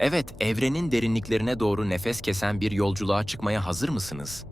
Evet, evrenin derinliklerine doğru nefes kesen bir yolculuğa çıkmaya hazır mısınız?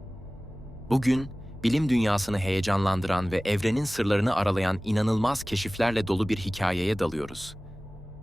Bugün, bilim dünyasını heyecanlandıran ve evrenin sırlarını aralayan inanılmaz keşiflerle dolu bir hikayeye dalıyoruz.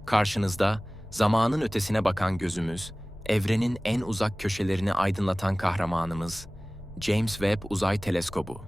Karşınızda, zamanın ötesine bakan gözümüz, evrenin en uzak köşelerini aydınlatan kahramanımız, James Webb Uzay Teleskobu.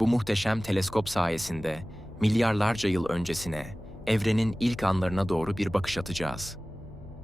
Bu muhteşem teleskop sayesinde milyarlarca yıl öncesine, evrenin ilk anlarına doğru bir bakış atacağız.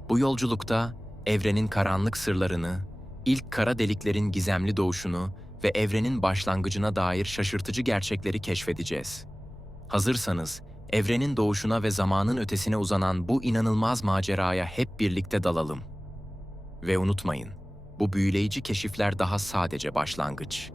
Bu yolculukta evrenin karanlık sırlarını, ilk kara deliklerin gizemli doğuşunu ve evrenin başlangıcına dair şaşırtıcı gerçekleri keşfedeceğiz. Hazırsanız, evrenin doğuşuna ve zamanın ötesine uzanan bu inanılmaz maceraya hep birlikte dalalım. Ve unutmayın, bu büyüleyici keşifler daha sadece başlangıç.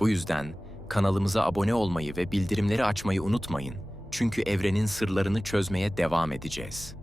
Bu yüzden kanalımıza abone olmayı ve bildirimleri açmayı unutmayın. Çünkü evrenin sırlarını çözmeye devam edeceğiz.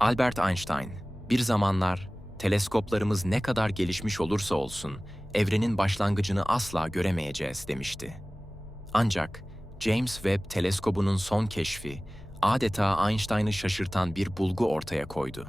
Albert Einstein, bir zamanlar teleskoplarımız ne kadar gelişmiş olursa olsun, evrenin başlangıcını asla göremeyeceğiz demişti. Ancak James Webb teleskobunun son keşfi adeta Einstein'ı şaşırtan bir bulgu ortaya koydu.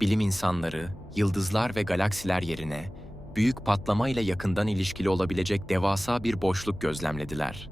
Bilim insanları, yıldızlar ve galaksiler yerine büyük patlamayla yakından ilişkili olabilecek devasa bir boşluk gözlemlediler.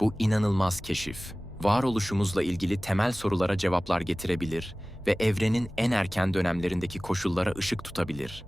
Bu inanılmaz keşif, varoluşumuzla ilgili temel sorulara cevaplar getirebilir ve evrenin en erken dönemlerindeki koşullara ışık tutabilir.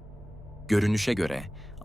Görünüşe göre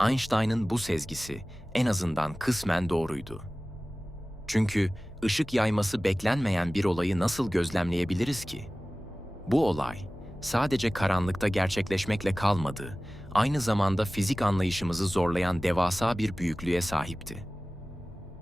Einstein'ın bu sezgisi en azından kısmen doğruydu. Çünkü ışık yayması beklenmeyen bir olayı nasıl gözlemleyebiliriz ki? Bu olay sadece karanlıkta gerçekleşmekle kalmadı, aynı zamanda fizik anlayışımızı zorlayan devasa bir büyüklüğe sahipti.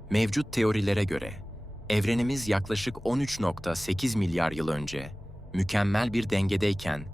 Mevcut teorilere göre evrenimiz yaklaşık 13.8 milyar yıl önce mükemmel bir dengedeyken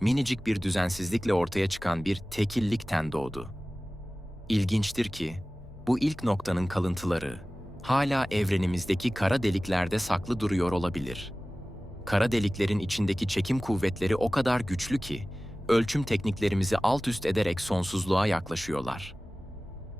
minicik bir düzensizlikle ortaya çıkan bir tekillikten doğdu. İlginçtir ki bu ilk noktanın kalıntıları hala evrenimizdeki kara deliklerde saklı duruyor olabilir. Kara deliklerin içindeki çekim kuvvetleri o kadar güçlü ki ölçüm tekniklerimizi alt üst ederek sonsuzluğa yaklaşıyorlar.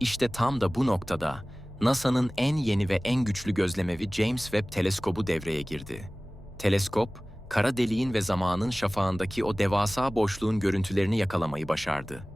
İşte tam da bu noktada NASA'nın en yeni ve en güçlü gözlemevi James Webb Teleskobu devreye girdi. Teleskop, kara deliğin ve zamanın şafağındaki o devasa boşluğun görüntülerini yakalamayı başardı.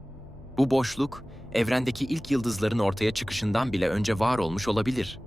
Bu boşluk, evrendeki ilk yıldızların ortaya çıkışından bile önce var olmuş olabilir.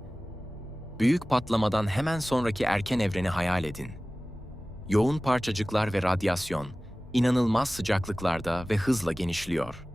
Büyük patlamadan hemen sonraki erken evreni hayal edin. Yoğun parçacıklar ve radyasyon, inanılmaz sıcaklıklarda ve hızla genişliyor.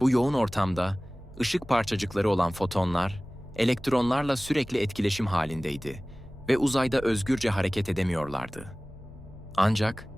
Bu yoğun ortamda ışık parçacıkları olan fotonlar, elektronlarla sürekli etkileşim halindeydi ve uzayda özgürce hareket edemiyorlardı. Ancak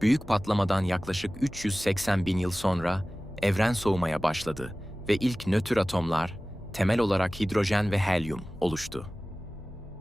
büyük patlamadan yaklaşık 380 bin yıl sonra evren soğumaya başladı ve ilk nötr atomlar, temel olarak hidrojen ve helyum oluştu.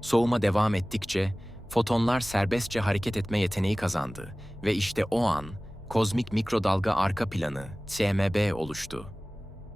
Soğuma devam ettikçe fotonlar serbestçe hareket etme yeteneği kazandı ve işte o an kozmik mikrodalga arka planı CMB oluştu.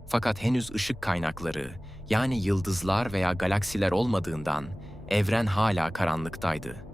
Fakat henüz ışık kaynakları yani yıldızlar veya galaksiler olmadığından evren hala karanlıktaydı.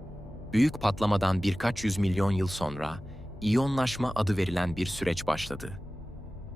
Büyük patlamadan birkaç yüz milyon yıl sonra iyonlaşma adı verilen bir süreç başladı.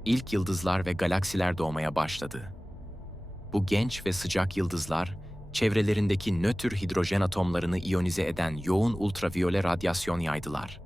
İlk yıldızlar ve galaksiler doğmaya başladı. Bu genç ve sıcak yıldızlar çevrelerindeki nötr hidrojen atomlarını iyonize eden yoğun ultraviyole radyasyon yaydılar.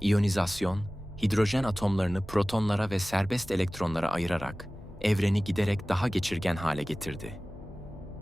İyonizasyon, hidrojen atomlarını protonlara ve serbest elektronlara ayırarak evreni giderek daha geçirgen hale getirdi.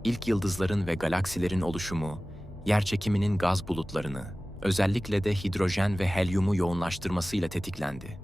İlk yıldızların ve galaksilerin oluşumu, yerçekiminin gaz bulutlarını, özellikle de hidrojen ve helyumu yoğunlaştırmasıyla tetiklendi.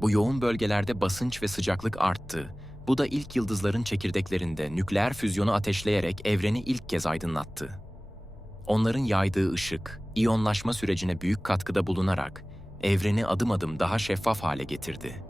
Bu yoğun bölgelerde basınç ve sıcaklık arttı. Bu da ilk yıldızların çekirdeklerinde nükleer füzyonu ateşleyerek evreni ilk kez aydınlattı. Onların yaydığı ışık, iyonlaşma sürecine büyük katkıda bulunarak evreni adım adım daha şeffaf hale getirdi.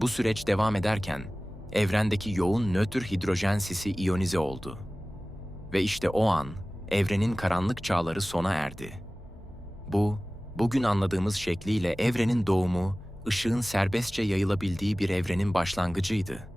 Bu süreç devam ederken evrendeki yoğun nötr hidrojen sisi iyonize oldu. Ve işte o an evrenin karanlık çağları sona erdi. Bu, bugün anladığımız şekliyle evrenin doğumu, ışığın serbestçe yayılabildiği bir evrenin başlangıcıydı.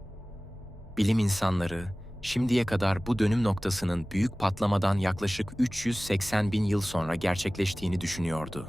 Bilim insanları, şimdiye kadar bu dönüm noktasının büyük patlamadan yaklaşık 380 bin yıl sonra gerçekleştiğini düşünüyordu.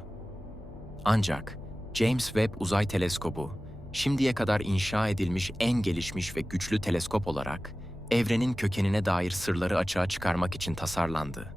Ancak James Webb Uzay Teleskobu, şimdiye kadar inşa edilmiş en gelişmiş ve güçlü teleskop olarak evrenin kökenine dair sırları açığa çıkarmak için tasarlandı.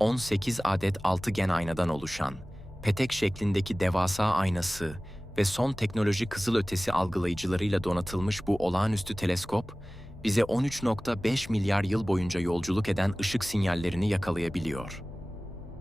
18 adet altıgen aynadan oluşan, petek şeklindeki devasa aynası ve son teknoloji kızılötesi algılayıcılarıyla donatılmış bu olağanüstü teleskop, bize 13.5 milyar yıl boyunca yolculuk eden ışık sinyallerini yakalayabiliyor.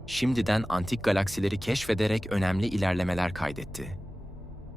Şimdiden antik galaksileri keşfederek önemli ilerlemeler kaydetti.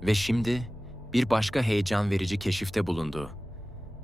Ve şimdi bir başka heyecan verici keşifte bulundu.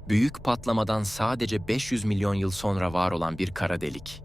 Büyük patlamadan sadece 500 milyon yıl sonra var olan bir kara delik.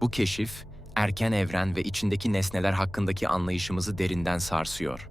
Bu keşif, erken evren ve içindeki nesneler hakkındaki anlayışımızı derinden sarsıyor.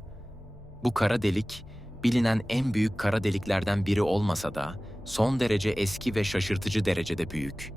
Bu kara delik, bilinen en büyük kara deliklerden biri olmasa da son derece eski ve şaşırtıcı derecede büyük.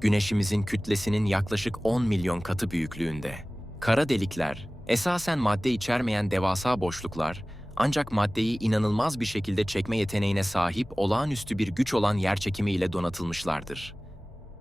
Güneşimizin kütlesinin yaklaşık 10 milyon katı büyüklüğünde. Kara delikler, esasen madde içermeyen devasa boşluklar, ancak maddeyi inanılmaz bir şekilde çekme yeteneğine sahip olağanüstü bir güç olan yerçekimi ile donatılmışlardır.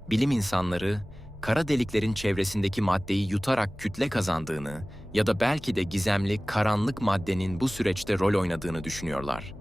Bilim insanları, kara deliklerin çevresindeki maddeyi yutarak kütle kazandığını ya da belki de gizemli karanlık maddenin bu süreçte rol oynadığını düşünüyorlar.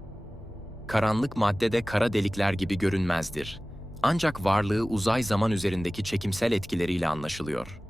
Karanlık madde de kara delikler gibi görünmezdir. Ancak varlığı uzay zaman üzerindeki çekimsel etkileriyle anlaşılıyor.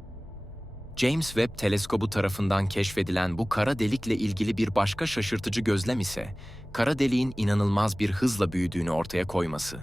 James Webb teleskobu tarafından keşfedilen bu kara delikle ilgili bir başka şaşırtıcı gözlem ise kara deliğin inanılmaz bir hızla büyüdüğünü ortaya koyması.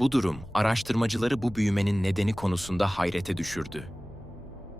Bu durum araştırmacıları bu büyümenin nedeni konusunda hayrete düşürdü.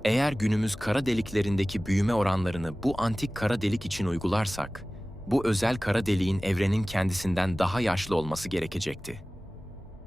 Eğer günümüz kara deliklerindeki büyüme oranlarını bu antik kara delik için uygularsak, bu özel kara deliğin evrenin kendisinden daha yaşlı olması gerekecekti.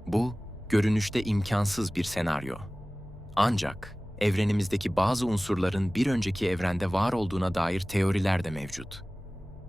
Bu, görünüşte imkansız bir senaryo. Ancak evrenimizdeki bazı unsurların bir önceki evrende var olduğuna dair teoriler de mevcut.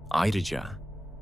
Ayrıca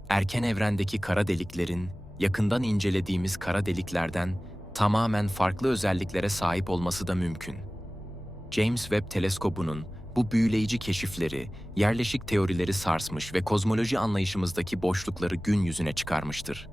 erken evrendeki kara deliklerin yakından incelediğimiz kara deliklerden tamamen farklı özelliklere sahip olması da mümkün. James Webb teleskobunun bu büyüleyici keşifleri, yerleşik teorileri sarsmış ve kozmoloji anlayışımızdaki boşlukları gün yüzüne çıkarmıştır.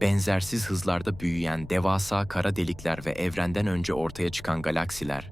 Benzersiz hızlarda büyüyen devasa kara delikler ve evrenden önce ortaya çıkan galaksiler,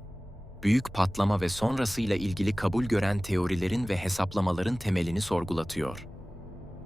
büyük patlama ve sonrasıyla ilgili kabul gören teorilerin ve hesaplamaların temelini sorgulatıyor.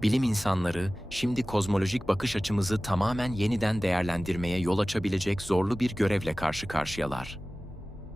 Bilim insanları şimdi kozmolojik bakış açımızı tamamen yeniden değerlendirmeye yol açabilecek zorlu bir görevle karşı karşıyalar.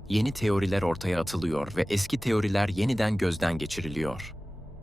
Yeni teoriler ortaya atılıyor ve eski teoriler yeniden gözden geçiriliyor.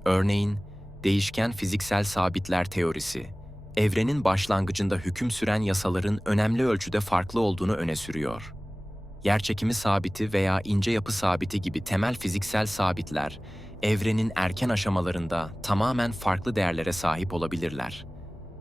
Örneğin, değişken fiziksel sabitler teorisi, evrenin başlangıcında hüküm süren yasaların önemli ölçüde farklı olduğunu öne sürüyor. Yerçekimi sabiti veya ince yapı sabiti gibi temel fiziksel sabitler, evrenin erken aşamalarında tamamen farklı değerlere sahip olabilirler.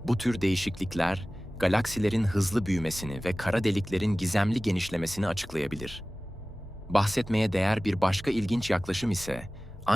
Bu tür değişiklikler, galaksilerin hızlı büyümesini ve kara deliklerin gizemli genişlemesini açıklayabilir. Bahsetmeye değer bir başka ilginç yaklaşım ise,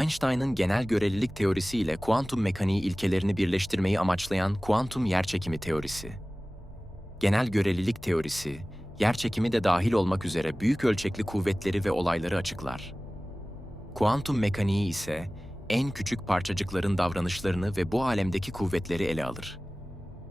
Einstein'ın genel görelilik teorisi ile kuantum mekaniği ilkelerini birleştirmeyi amaçlayan kuantum yerçekimi teorisi. Genel görelilik teorisi, yerçekimi de dahil olmak üzere büyük ölçekli kuvvetleri ve olayları açıklar. Kuantum mekaniği ise en küçük parçacıkların davranışlarını ve bu alemdeki kuvvetleri ele alır.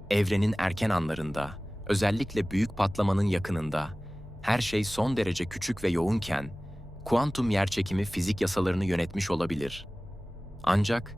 Evrenin erken anlarında, özellikle büyük patlamanın yakınında, her şey son derece küçük ve yoğunken, kuantum yerçekimi fizik yasalarını yönetmiş olabilir. Ancak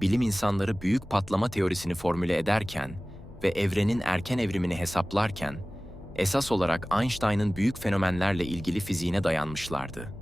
bilim insanları büyük patlama teorisini formüle ederken ve evrenin erken evrimini hesaplarken, esas olarak Einstein'ın büyük fenomenlerle ilgili fiziğine dayanmışlardı.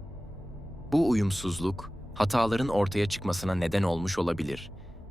Bu uyumsuzluk, hataların ortaya çıkmasına neden olmuş olabilir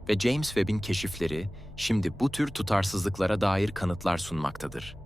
ve James Webb'in keşifleri şimdi bu tür tutarsızlıklara dair kanıtlar sunmaktadır.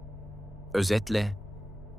Özetle,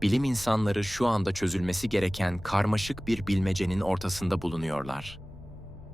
bilim insanları şu anda çözülmesi gereken karmaşık bir bilmecenin ortasında bulunuyorlar.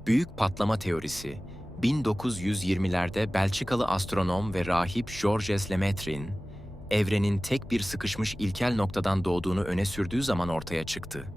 Büyük patlama teorisi, 1920'lerde Belçikalı astronom ve rahip Georges Lemaitre'in evrenin tek bir sıkışmış ilkel noktadan doğduğunu öne sürdüğü zaman ortaya çıktı.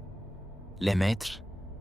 Lemaitre,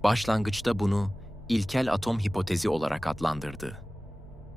başlangıçta bunu ilkel atom hipotezi olarak adlandırdı.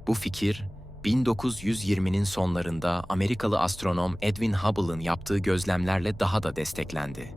Bu fikir, 1920'nin sonlarında Amerikalı astronom Edwin Hubble'ın yaptığı gözlemlerle daha da desteklendi.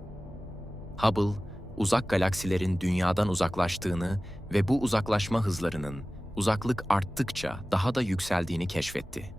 Hubble, uzak galaksilerin dünyadan uzaklaştığını ve bu uzaklaşma hızlarının uzaklık arttıkça daha da yükseldiğini keşfetti.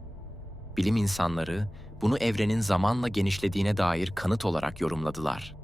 Bilim insanları bunu evrenin zamanla genişlediğine dair kanıt olarak yorumladılar.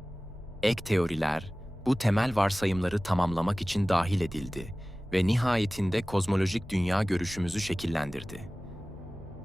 Ek teoriler bu temel varsayımları tamamlamak için dahil edildi ve nihayetinde kozmolojik dünya görüşümüzü şekillendirdi.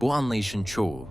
Bu anlayışın çoğu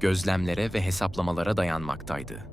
gözlemlere ve hesaplamalara dayanmaktaydı.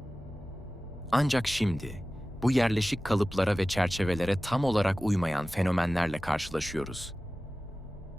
Ancak şimdi bu yerleşik kalıplara ve çerçevelere tam olarak uymayan fenomenlerle karşılaşıyoruz.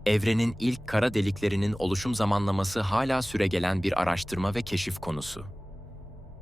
Evrenin ilk kara deliklerinin oluşum zamanlaması hala süregelen bir araştırma ve keşif konusu.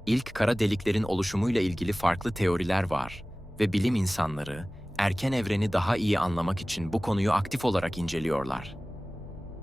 İlk kara deliklerin oluşumuyla ilgili farklı teoriler var ve bilim insanları erken evreni daha iyi anlamak için bu konuyu aktif olarak inceliyorlar.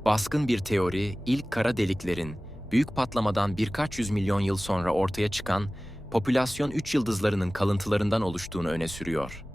Baskın bir teori, ilk kara deliklerin büyük patlamadan birkaç yüz milyon yıl sonra ortaya çıkan popülasyon 3 yıldızlarının kalıntılarından oluştuğunu öne sürüyor.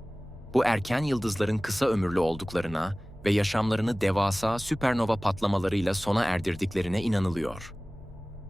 Bu erken yıldızların kısa ömürlü olduklarına ve yaşamlarını devasa süpernova patlamalarıyla sona erdirdiklerine inanılıyor.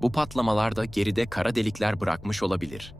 Bu patlamalar da geride kara delikler bırakmış olabilir.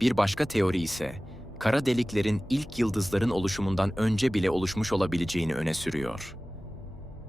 Bir başka teori ise kara deliklerin ilk yıldızların oluşumundan önce bile oluşmuş olabileceğini öne sürüyor.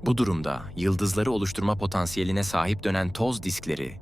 Bu durumda yıldızları oluşturma potansiyeline sahip dönen toz diskleri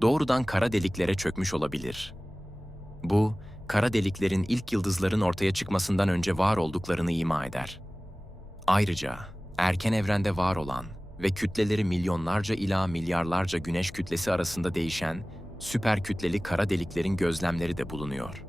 doğrudan kara deliklere çökmüş olabilir. Bu, kara deliklerin ilk yıldızların ortaya çıkmasından önce var olduklarını ima eder. Ayrıca erken evrende var olan ve kütleleri milyonlarca ila milyarlarca güneş kütlesi arasında değişen süper kütleli kara deliklerin gözlemleri de bulunuyor.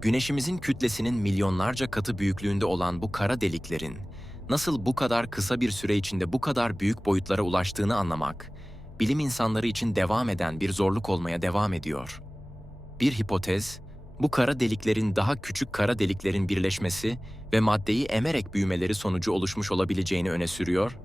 Güneşimizin kütlesinin milyonlarca katı büyüklüğünde olan bu kara deliklerin nasıl bu kadar kısa bir süre içinde bu kadar büyük boyutlara ulaştığını anlamak, bilim insanları için devam eden bir zorluk olmaya devam ediyor. Bir hipotez, bu kara deliklerin daha küçük kara deliklerin birleşmesi ve maddeyi emerek büyümeleri sonucu oluşmuş olabileceğini öne sürüyor.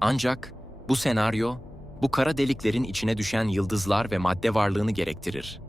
Ancak bu senaryo, bu kara deliklerin içine düşen yıldızlar ve madde varlığını gerektirir.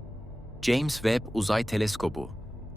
James Webb Uzay Teleskobu,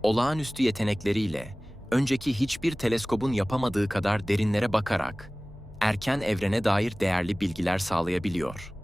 olağanüstü yetenekleriyle önceki hiçbir teleskobun yapamadığı kadar derinlere bakarak erken evrene dair değerli bilgiler sağlayabiliyor.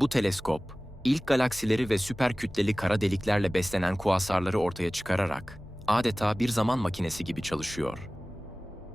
Bu teleskop, ilk galaksileri ve süper kütleli kara deliklerle beslenen kuasarları ortaya çıkararak adeta bir zaman makinesi gibi çalışıyor.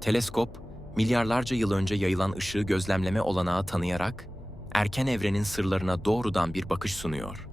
Teleskop, milyarlarca yıl önce yayılan ışığı gözlemleme olanağı tanıyarak erken evrenin sırlarına doğrudan bir bakış sunuyor.